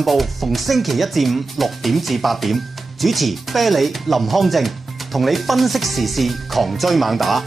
晚報逢星期一至五六點至八點，主持啤梨林康正，同你分析時事，狂追猛打。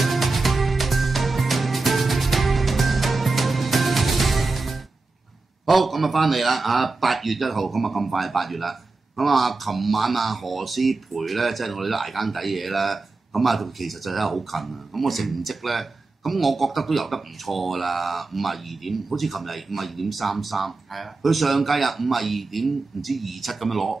好，咁啊翻嚟啦，啊八月一號，咁啊咁快八月啦，咁啊琴晚啊何詩培咧，即係我哋都捱更底嘢啦，咁啊其實就真係好近啊，咁個成績咧，咁我覺得都游得唔錯噶啦，五啊二點，好似琴日五啊二點三三，係啊，佢上屆啊五啊二點唔知二七咁樣攞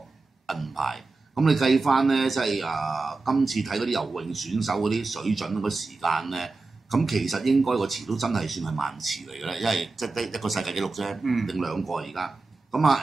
銀牌，咁你計翻咧，即係啊今次睇嗰啲游泳選手嗰啲水準嗰個時間咧。咁其實應該個詞都真係算係慢詞嚟嘅咧，因為即係得一個世界紀錄啫，嗯定兩個而家。咁啊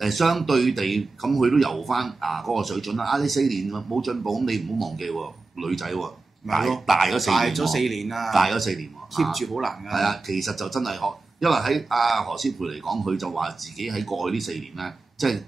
誒誒，相對地咁佢都游翻啊嗰個水準啦。啊呢四年冇進步，咁你唔好忘記喎，女仔喎，大咯大咗四年，大咗四年啦，大咗四年喎 keep 住好難㗎。係啊，其實就真係學，因為喺阿何師傅嚟講，佢就話自己喺過去呢四年咧，即係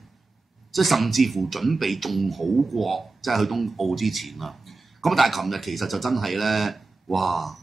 即係甚至乎準備仲好過，即係去東澳之前啦。咁但係琴日其實就真係咧，哇！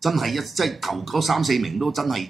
真係一即係求嗰三四名都真係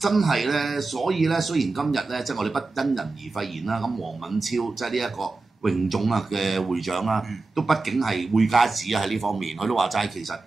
真係咧，所以咧雖然今日咧即係我哋不因人而廢言啦，咁黃敏超即係呢一個泳總啊嘅會長啦，嗯都畢竟係會家子啊喺呢方面，佢都話齋其實。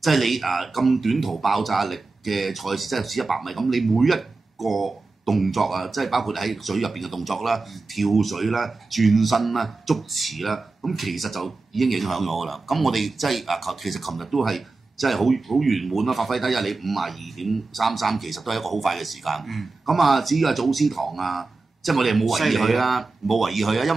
即係你啊咁短途爆炸力嘅賽事，即係似一百米咁，你每一個動作啊，即係包括喺水入邊嘅動作啦、跳水啦、轉身啦、捉池啦，咁其實就已經影響咗㗎啦。咁我哋即係啊，其實琴日都係即係好好圓滿啦，發揮得，因為你五啊二點三三，其實都係一個好快嘅時間。嗯咁啊，至於啊祖師堂啊，即係我哋冇懷疑佢啦，冇懷疑佢啦，因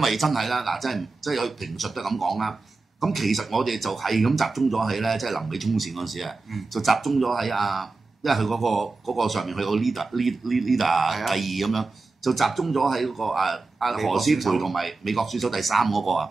為真係啦，嗱，真係即係佢評述都係咁講啦。咁其實我哋就係咁集中咗喺咧，即係臨尾衝線嗰陣時啊，嗯。就集中咗喺啊，因為佢嗰、個嗰個上面佢 leader lead lead leader 啊。第二咁樣，就集中咗喺嗰個啊啊何詩選手。蓓同埋美國選手第三嗰個啊，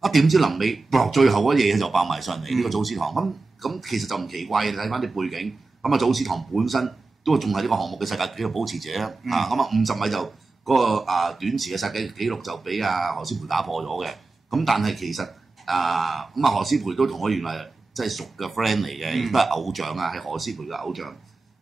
啊點知臨尾落最後嗰嘢就爆埋上嚟呢、嗯個祖師堂，咁咁其實就唔奇怪嘅，睇翻啲背景，咁啊祖師堂本身都仲係呢個項目嘅世界紀錄保持者啊咁啊五十米就嗰、個啊短時嘅世界紀錄就俾阿何詩蓓打破咗嘅，咁但係其實啊咁啊何詩蓓都同我原來即係熟嘅 friend 嚟嘅，都係偶像啊，係何詩蓓嘅偶像。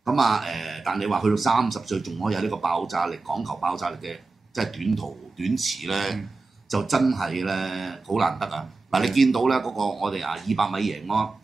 咁啊誒，但你話去到三十歲仲可以有呢個爆炸力、講求爆炸力嘅，即係短途短池咧，嗯。就真係咧好難得啊！嗱，你見到咧嗰個我哋啊二百米贏咯，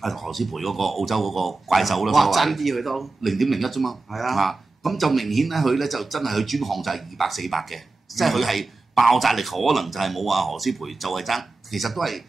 啊何詩蓓嗰個澳洲嗰個怪獸啦，哇，所謂。爭啲佢都。零點零一啫嘛。係啊，啊，咁就明顯咧，佢咧就真係佢專項就係二百四百嘅，即係佢係爆炸力可能就係冇啊何詩蓓，就係爭，其實都係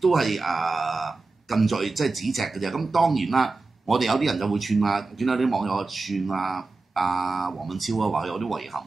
都係啊近在即係咫尺嘅啫。咁當然啦，我哋有啲人就會串啊，見到啲網友串啊，阿黃敏超啊話佢有啲遺憾。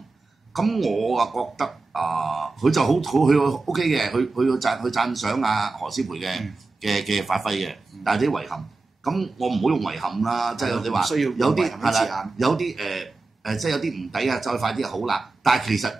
咁我啊覺得啊，佢就好好佢 O K 嘅，佢佢讚佢讚賞啊何詩蓓嘅嗯嘅嘅發揮嘅，但係啲遺憾。咁我唔好用遺憾啦，即係你話有啲係啦有啲誒誒，即係有啲唔抵啊，再快啲好啦。但係其實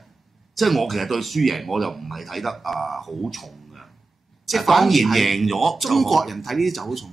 即係我其實對輸贏我就唔係睇得啊好重嘅，即係當然贏咗中國人睇呢啲就好重。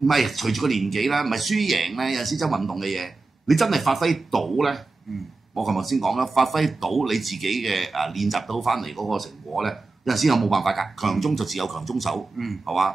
唔係隨住個年紀啦，唔係輸贏咧，有陣時真係運動嘅嘢，你真係發揮到咧。嗯，我琴日先講啦，發揮到你自己嘅啊練習到翻嚟嗰個成果咧，有陣時有冇辦法㗎，強中就自有強中手。嗯，係嘛？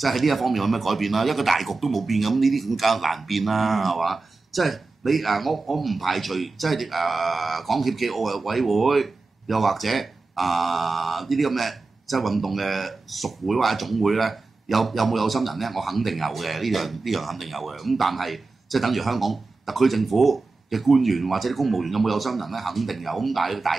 即係喺呢一方面有咩改變啦？一個大局都冇變咁，呢啲更加難變啦，係嘛、即係你誒、啊我我唔排除即係誒、啊港協嘅奧運委會，又或者啊呢啲咁嘅即係運動嘅屬會或者總會咧，有有冇有心人咧？我肯定有嘅，呢樣呢樣肯定有嘅。咁但係即係等於香港特區政府嘅官員或者啲公務員有冇有心人咧？肯定有。咁但係個大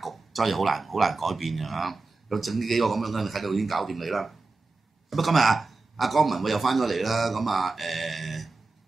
格局真係好難好難改變嘅嚇。有整呢幾個咁樣嘅，你睇到已經搞掂你啦。咁啊今日啊〜阿江文會又翻咗嚟啦，咁啊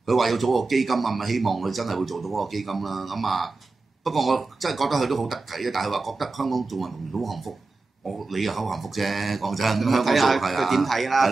誒，佢話要做個基金啊，咪希望佢真係會做到嗰個基金啦。咁啊，不過我真係覺得佢都好得體啊，但係佢話覺得香港做運動員好幸福。我你又好幸福啫，講真，咁香港睇下做係啊佢點睇啦。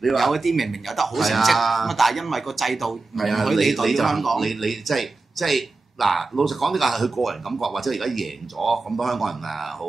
你話有一啲明明有得好成績，咁啊，但係因為個制度唔係啊，許你代你你就表香港。你你即係即係嗱，老實講呢個係佢個人感覺，或者而家贏咗咁多香港人啊，好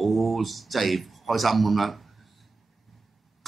即係開心咁樣。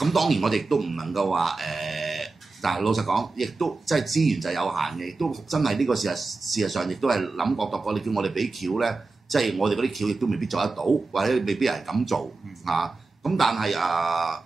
咁當然我哋亦都唔能夠話誒，但係老實講，亦都即係資源就係有限嘅，亦都真係呢個事實事實上亦都係諗過度過。你叫我哋俾橋咧，即係我哋嗰啲橋亦都未必做得到，或者未必有人咁做啊。咁但係啊。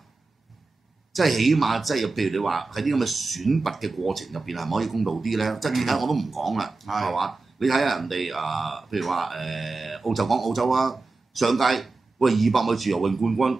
即係起碼，即係譬如你話喺啲咁嘅選拔嘅過程入邊係咪可以公道啲咧？即係其他我都唔講啦，係係嘛？你睇下人哋啊，譬如話誒、澳洲講澳洲啊，上屆喂二百米自由泳冠軍，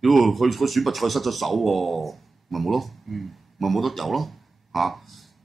屌佢個選拔賽失咗手喎，咪冇咯，嗯咪冇得游咯嚇、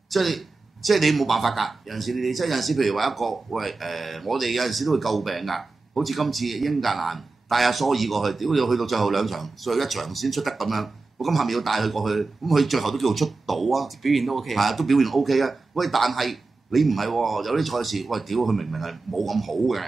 即係即係你冇辦法㗎。有陣時你即係有陣時，譬如話一個喂誒、我哋有陣時都會詬病㗎，好似今次英格蘭帶阿蘇爾過去，屌你去到最後兩場，最後一場先出得咁樣。我咁下面要帶佢過去，咁佢最後都叫做出到啊，表現都 OK 係。啊，都表現 O K 啊。喂，但係你唔係喎，有啲賽事，喂，屌佢明明係冇咁好嘅，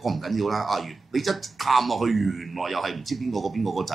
不過唔緊要啦。啊，原你一探落去，原來又係唔知邊個個邊個個侄，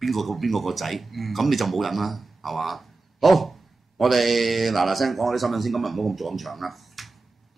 邊個個邊個個仔，嗯咁你就冇癮啦，係嘛？好，我哋嗱嗱聲講下啲新聞先，今日唔好咁做咁長啦。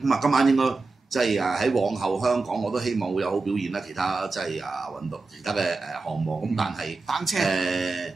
咁啊，今晚應該即係啊喺往後香港，我都希望會有好表現啦。其他即係啊運動其他嘅誒項目，咁但係。單車誒、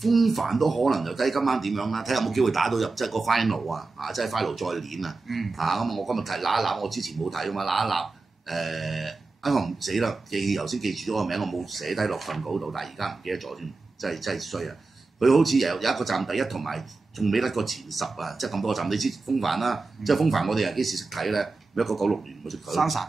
風帆都可能就睇今晚點樣啦，睇下有冇機會打到入即係個 final 啊，啊即係 final 再練啊，嗯嚇咁、我今日睇揦一揦，我之前冇睇啊嘛，揦一揦誒，啱我唔死啦，記頭先記住咗個名，我冇寫低落份稿度，但係而家唔記得咗添，真係真係衰啊！佢好似有有一個站第一，同埋仲未得個前十啊，即係咁多個站，你知風帆啦，即係風帆我哋係幾時識睇咧？一九九六年我識睇。生神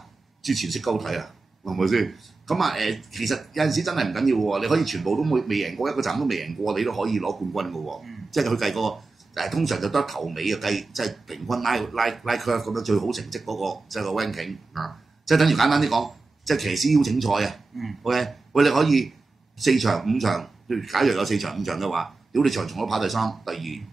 之前識高睇啊，係咪先？咁啊誒，其實有陣時真係唔緊要喎，你可以全部都未未贏過一個站都未贏過，你都可以攞冠軍嘅喎。嗯即係佢計個誒，通常就得頭尾啊計，即係平均拉拉拉 curve 覺得最好成績嗰、個即係個 ranking 啊，即係等於簡單啲講，即係騎師邀請賽啊。嗯 OK，喂你可以四場五場，假如有四場五場嘅話，屌你場場都跑第三、第二、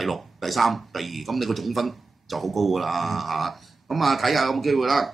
第六、第三、第二，咁你個總分就好高㗎啦嚇。咁啊睇下有冇機會啦。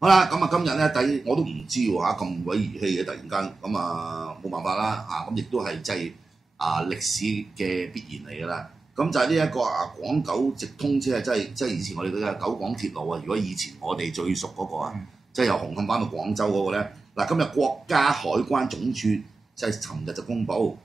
好啦，咁啊今日咧第我都唔知喎嚇，咁鬼兒戲嘅突然間，咁啊冇辦法啦嚇，咁亦都係即係啊歷史嘅必然嚟㗎啦。咁就係呢一個啊廣九直通車，即係即係以前我哋嗰個九廣鐵路啊。如果以前我哋最熟嗰個啊，嗯即係由紅磡翻到廣州嗰個咧，嗱今日國家海關總署即係尋日就公布，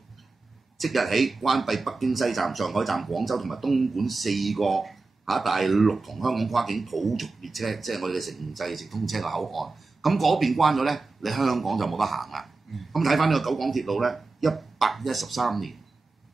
即日起關閉北京西站、上海站、廣州同埋東莞四個嚇大陸同香港跨境普速列車，即係我哋嘅城際直通車嘅口岸。咁嗰邊關咗咧，你香港就冇得行啦。咁睇翻呢個九廣鐵路咧，一百一十三年。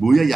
每一日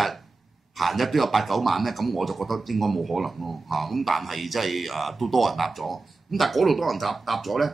行日都有八九萬咧？咁我就覺得應該冇可能咯嚇。咁、但係即係啊都多人搭咗。咁但係嗰度多人搭搭咗咧，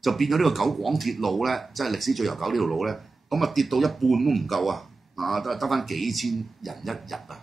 就變咗呢個九廣鐵路咧，即係歷史最悠久呢條路咧，咁啊跌到一半都唔夠啊！啊得得翻幾千人一日啊！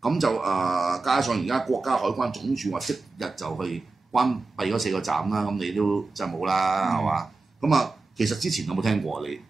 咁就啊加上而家國家海關總署話即日就去關閉嗰四個站啦，咁你都真係冇啦，係嘛、咁啊，其實之前有冇聽過啊你？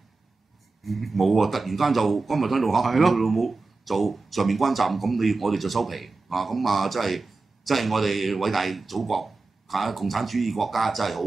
冇啊！突然間就今日聽到嚇，係咯你老母做上面關站，咁你我哋就收皮啊！咁啊，真係真係我哋偉大祖國嚇、共產主義國家真係好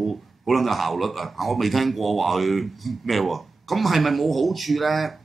好撚有效率啊！我未聽過話佢咩喎？咁係咪冇好處咧？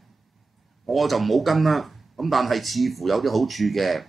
我就冇跟啦。咁但係似乎有啲好處嘅。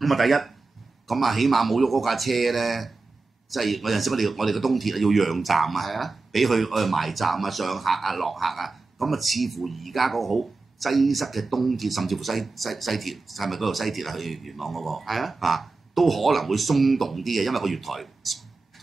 咁啊，第一咁啊，起碼冇咗嗰架車咧，即係我陣時我哋我哋嘅東鐵啊要讓站啊。係啊，俾佢誒埋站啊、上客啊、落客啊，咁啊似乎而家嗰個好擠塞嘅東鐵，甚至乎西西西鐵，係咪嗰度西鐵啊？去元朗嗰、個係啊，啊，都可能會鬆動啲嘅，因為個月台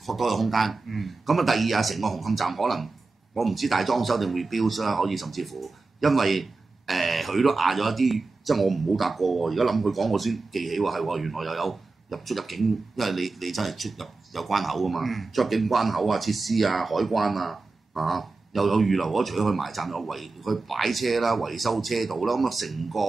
多咗空間。嗯咁啊，第二啊，成個紅磡站可能我唔知大裝修定 rebuild 啦，可以甚至乎因為誒佢、都壓咗一啲，即係我唔好答過喎。而家諗佢講，我先記起喎，係喎，原來又有入出入境，因為你你真係出入有關口啊嘛，嗯出入境關口啊、設施啊、海關啊，啊又有預留咗除咗去埋站，有維去擺車啦、維修車道啦，咁啊成個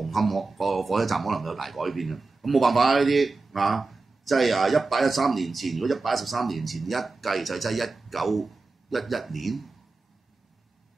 紅磡火個火車站可能有大改變嘅。咁冇辦法啦，呢啲啊，即係啊一百一三年前，如果一百一十三年前一計就真係一九一一年，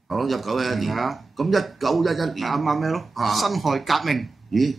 係咯，一九一一年。咁一九一一年啱。啱咩咯啊？辛亥革命咦？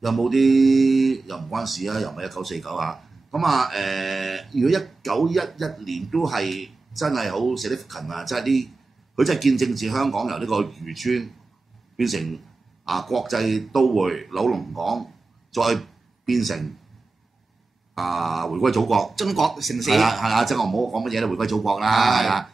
有冇啲又唔關事啊？又唔係一九四九啊。咁啊誒，如果一九一一年都係真係好 significant 啊！即係啲佢真係見證住香港由呢個漁村變成啊國際都會紐龍港，再變成啊回歸祖國。中國城市係啦係啦，即係我唔好講乜嘢啦，回歸祖國啦，係係啦，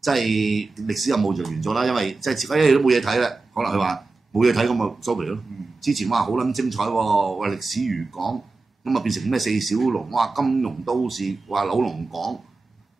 即係歷史任務就完咗啦，因為即係自己都冇嘢睇啦，可能佢話冇嘢睇咁咪收皮咯。嗯之前哇好撚精彩喎，喂歷史漁港咁啊變成咩四小龍，哇金融都市，哇紐龍港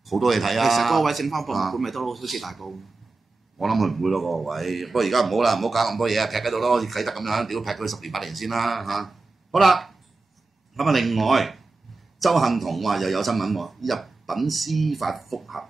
好多嘢睇啊其實嗰個啊！位整翻博物館咪都好似大埔。我諗佢唔會咯嗰個位，不過而家唔好啦，唔好搞咁多嘢啊，劈喺度咯，好似啟德咁樣，屌劈佢十年八年先啦嚇。好啦，咁啊另外，周幸彤話又有新聞喎，入稟司法覆核，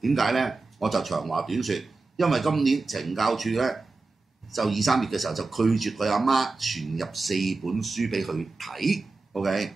點解咧？我就長話短説，因為今年懲教處咧就二三月嘅時候就拒絕佢阿媽傳入四本書俾佢睇，OK。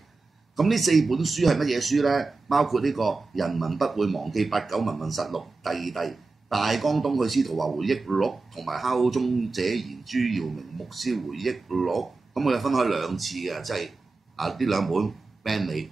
咁呢四本書係乜嘢書咧？包括呢個《人民不會忘記八九民運實錄》第二弟。大江東去司徒華回憶錄同埋敲鐘者言朱耀明牧師回憶錄，咁我哋分開兩次嘅，即係啊呢兩本 ban 你，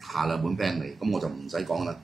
下兩本 ban 你，咁我就唔使講啦。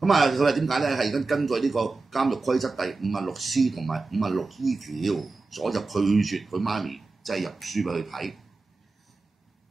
咁啊，佢話點解咧？係根根據呢個監獄規則第五啊六 C 同埋五啊六 E 條，所以就拒絕佢媽咪即係入書俾佢睇。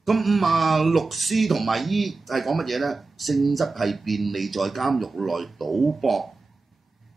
咁啊六 C 同埋 E 係講乜嘢咧？性質係便利在監獄內賭博。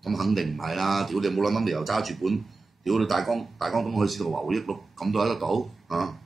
咁肯定唔係啦！屌你冇諗諗，你又揸住本屌你大江大江東去司徒華回憶錄，咁都喺度賭啊！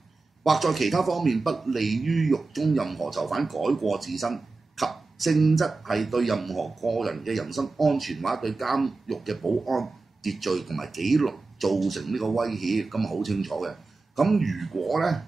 或在其他方面不利於獄中任何囚犯改過自身及性質係對任何個人嘅人身安全或者對監獄嘅保安秩序同埋紀律造成呢個威脅，咁好清楚嘅。咁如果咧，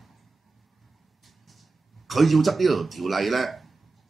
佢要執呢條條例咧，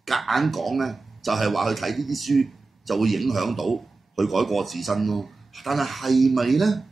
夾硬講咧，就係話去睇呢啲書就會影響到。去改過自身咯。但係係咪咧？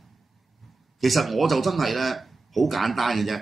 其實我就真係咧好簡單嘅啫。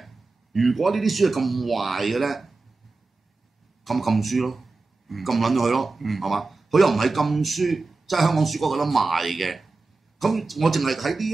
如果呢啲書係咁壞嘅咧，咁禁書咯，嗯禁撚咗佢咯，嗯係嘛、佢又唔係禁書，即係香港書局有得賣嘅。咁我淨係睇呢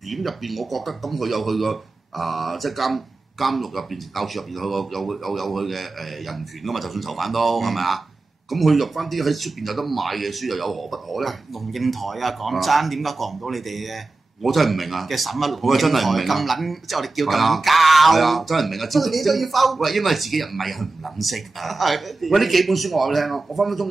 一點入邊，我覺得咁佢有佢個啊，即係監監獄入邊、懲教處入邊有個有有有佢嘅誒人權噶嘛，就算囚犯都係咪啊？咁佢入翻啲喺出邊有得賣嘅書，又有何不可咧？龍應台啊，講真，點解過唔到你哋嘅我真係唔明啊！嘅審啊？我真係唔龍應台咁撚，即係我哋叫咁係啊撚係啊交，，真係唔明啊！即係你都要收。喂，因為自己人唔係佢唔撚識啊！喂，呢幾本書我話俾你聽啊，我分分鐘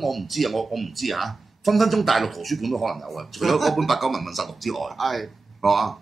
我唔知啊，我我唔知啊，分分鐘大陸圖書館都可能有啊，除咗嗰本《八九文文實錄》之外，係係嘛？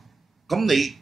咁你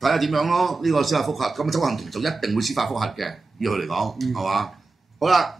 睇下點樣咯？呢、個司法覆核，咁周幸同就一定會司法覆核嘅，以佢嚟講嗯係嘛？好啦，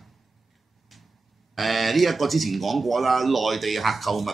誒呢一個之前講過啦，內地客購物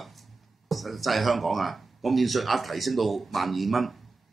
即係香港啊，個免稅額提升到萬二蚊，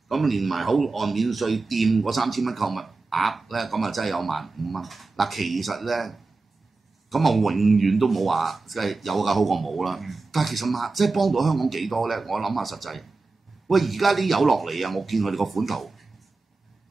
咁連埋口岸免稅店嗰三千蚊購物額咧，咁啊真係有萬五蚊。嗱，其實咧，咁啊永遠都冇話即係有嘅好過冇啦。嗯但係其實萬即係幫到香港幾多咧？我諗下實際。喂，而家啲友落嚟啊！我見佢哋個款頭，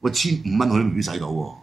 喂千五蚊佢都未必使到喎。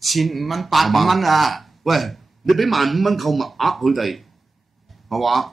千五蚊、八五蚊啊！喂，你俾萬五蚊購物額佢哋係嘛？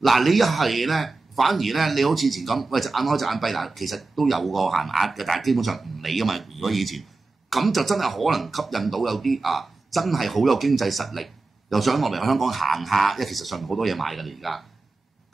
嗱，你一係咧，反而咧，你好似以前咁，喂隻眼開隻眼閉嗱，其實都有個限額嘅，但係基本上唔理噶嘛。如果以前咁就真係可能吸引到有啲啊，真係好有經濟實力，又想落嚟香港行下，因為其實上面好多嘢買㗎啦而家，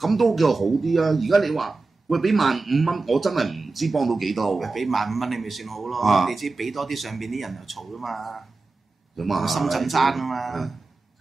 咁都叫好啲啊！而家你話喂俾萬五蚊，我真係唔知幫到幾多喎。俾萬五蚊你咪算好咯啊，你知俾多啲上邊啲人又嘈噶嘛，咁啊，深圳爭啊嘛，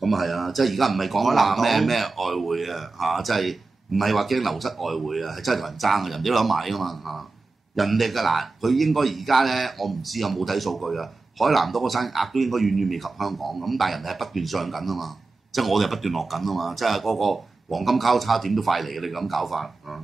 咁啊係啊，即係而家唔係講話咩咩外匯啊嚇，即係唔係話驚流失外匯啊，係真係同人爭嘅，人哋都有得買噶嘛嚇。人哋嘅嗱，佢應該而家咧，我唔知有冇睇數據啊。海南島個生意額都應該遠遠未及香港，咁但係人哋係不斷上緊啊嘛，即係我哋係不斷落緊啊嘛，即係嗰個黃金交叉點都快嚟嘅，你咁搞法啊。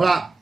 好啦，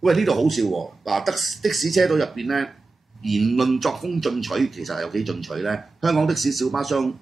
喂呢度好笑喎、嗱的的士車隊入邊咧，言論作風進取，其實係有幾進取咧？香港的士小巴商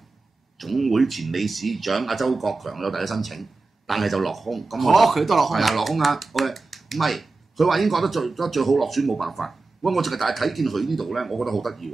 總會前理事長阿周國強有第一申請，但係就落空。咁佢都落空係啊，落空啊。OK，唔係佢話已經覺得最得最好落選冇辦法。喂，我淨係但係睇見佢呢度咧，我覺得好得意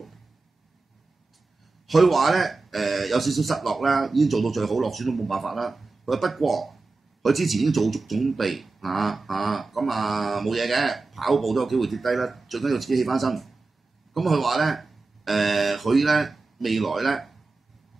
喎。佢話咧誒有少少失落啦，已經做到最好落選都冇辦法啦。佢不過佢之前已經做足準備啊啊，咁啊冇嘢嘅，跑步都有機會跌低啦，最緊要自己起翻身。咁佢話咧誒佢咧未來咧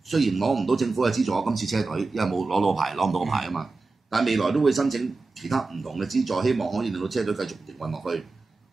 雖然攞唔到政府嘅資助，今次車隊因為冇攞到牌，攞唔到牌啊嘛，但係未來都會申請其他唔同嘅資助，希望可以令到車隊繼續營運落去。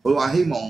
佢話希望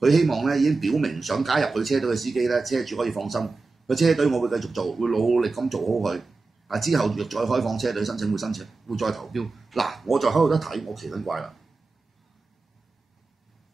佢希望咧已經表明想加入佢車隊嘅司機咧，車主可以放心。佢車隊我會繼續做，會努力咁做好佢。啊，之後再開放車隊申請會申請，會再投標。嗱，我就喺度一睇，我奇撚怪啦。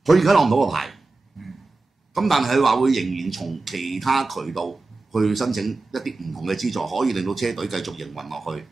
佢而家攞唔到個牌，咁、但係話會仍然從其他渠道去申請一啲唔同嘅資助，可以令到車隊繼續營運落去。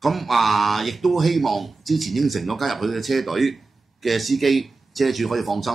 咁啊，亦都希望之前應承咗加入佢嘅車隊嘅司機車主可以放心，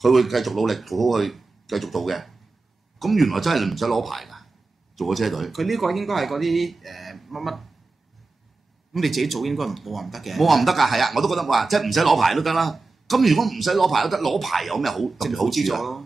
佢會繼續努力做好去繼續做嘅。咁原來真係你唔使攞牌㗎，做個車隊。佢呢個應該係嗰啲誒乜乜，咁你自己做應該冇話唔得嘅。冇話唔得㗎，係啊，我都覺得話即係唔使攞牌都得啦。咁如果唔使攞牌都得，攞牌有咩好特別好資？助咯，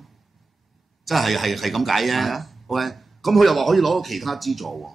真係係係咁解啫。，OK，咁佢又話可以攞到其他資助喎，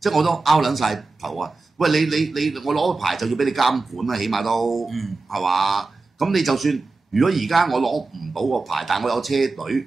即係我都拗撚晒頭啊！喂，你你你我攞個牌就要俾你監管啦，起碼都嗯，係嘛？咁你就算如果而家我攞唔到個牌，但我有車隊，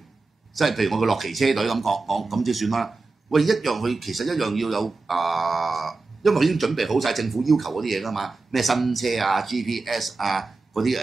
即係譬如我個樂奇車隊咁講講咁即算啦。喂，一樣佢其實一樣要有啊、因為佢已經準備好晒政府要求嗰啲嘢㗎嘛，咩新車啊、GPS 啊嗰啲誒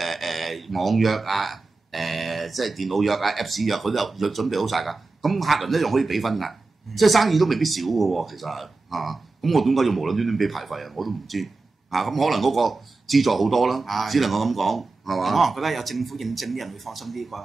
誒網約啊、誒、即係電腦約啊、Apps 約，佢都有有準備好晒㗎。咁客人一樣可以俾分㗎，即係生意都未必少嘅喎，其實啊，咁我點解要無論端端俾牌費啊？我都唔知啊，咁可能嗰個資助好多啦，只能夠咁講係可？能覺得有政府認證啲人會放心啲啩。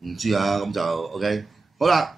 唔知啊，咁就 OK。好啦，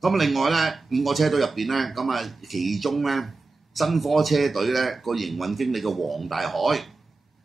咁另外咧五個車隊入邊咧，咁啊其中咧新科車隊咧個營運經理嘅黃大海，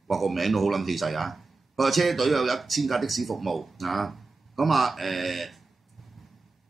哇個名都好撚氣勢啊！佢話車隊有一千架的士服務啊，咁啊誒，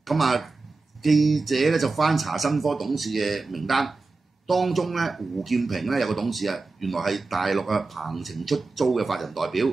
咁啊記者咧就翻查新科董事嘅名單，當中咧胡建平咧有個董事啊，原來係大陸啊鵬程出租嘅法人代表，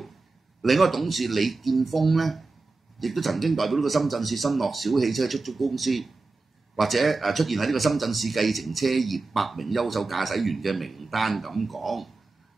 另一個董事李建峰咧。亦都曾經代表呢個深圳市新樂小汽車出租公司，或者誒出現喺呢個深圳市計程車業百名優秀駕駛員嘅名單咁講。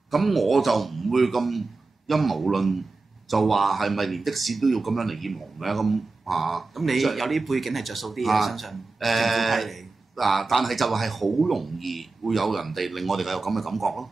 咁我就唔會咁陰謀論，就話係咪連的士都要咁樣嚟驗紅嘅咁啊？咁你有啲背景係着數啲啊嘅，相信誒政府批你。嗱，但係就係好容易會有人哋令我哋有咁嘅感覺咯。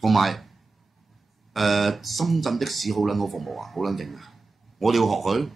同埋誒深圳的士好撚好服務啊，好撚勁啊！我哋要學佢，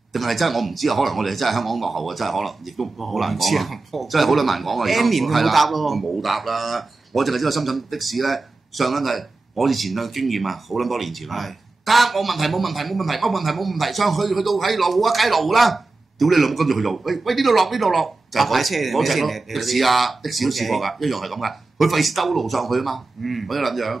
定係真係我唔知啊？可能我哋真係香港落後啊，真係可能亦都好難講真係好撚難講啊！年都冇答咯冇答啦！我淨係知道深圳的士咧，上緊係我以前嘅經驗啊，好撚多年前啦。係得冇問題冇問題冇問題冇問題冇問題，上去去到喺路啊街路啦，屌你老母跟住去做，喂喂呢度落呢度落，就係嗰嗰的士啊的士都試過㗎，一樣係咁㗎，佢費事兜路上去啊嘛，嗯。我啲撚樣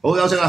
好休息啦。